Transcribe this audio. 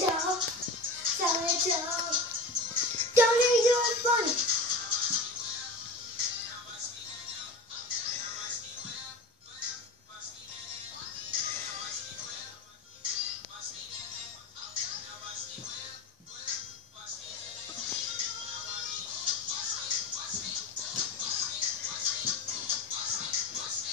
Joe.